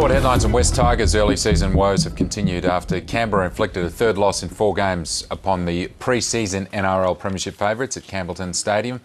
Sport headlines and Wests Tigers' early season woes have continued after Canberra inflicted a third loss in four games upon the pre season NRL Premiership favourites at Campbelltown Stadium.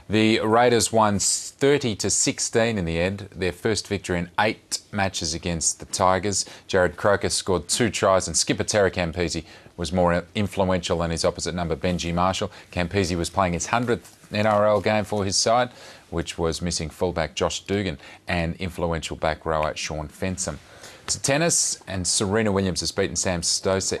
The Raiders won 30 to 16 in the end, their first victory in eight matches against the Tigers. Jarrod Croker scored two tries, and skipper Terry Campese was more influential than his opposite number, Benji Marshall. Campese was playing his 100th NRL game for his side, which was missing fullback Josh Dugan and influential back rower Shaun Fensom. To tennis, and Serena Williams has beaten Sam Stosur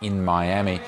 in Miami.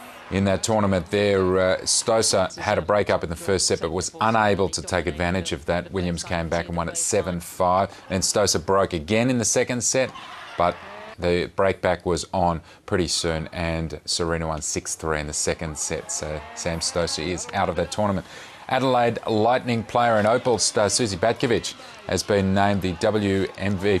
In that tournament there, uh, Stosur had a break up in the first set but was unable to take advantage of that. Williams came back and won at 7-5. And Stosur broke again in the second set, but the breakback was on pretty soon and Serena won 6-3 in the second set. So Sam Stosur is out of that tournament. Adelaide Lightning player and Opal star Suzy Batkovic has been named the WMV,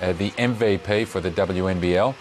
uh, the MVP for the WNBL.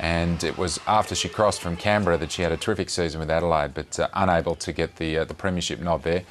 And it was after she crossed from Canberra that she had a terrific season with Adelaide, but uh, unable to get the uh, the premiership nod there.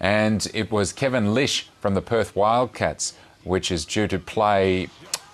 And it was Kevin Lisch from the Perth Wildcats, which is due to play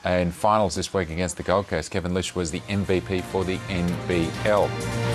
in finals this week against the Gold Coast. Kevin Lisch was the MVP for the NBL.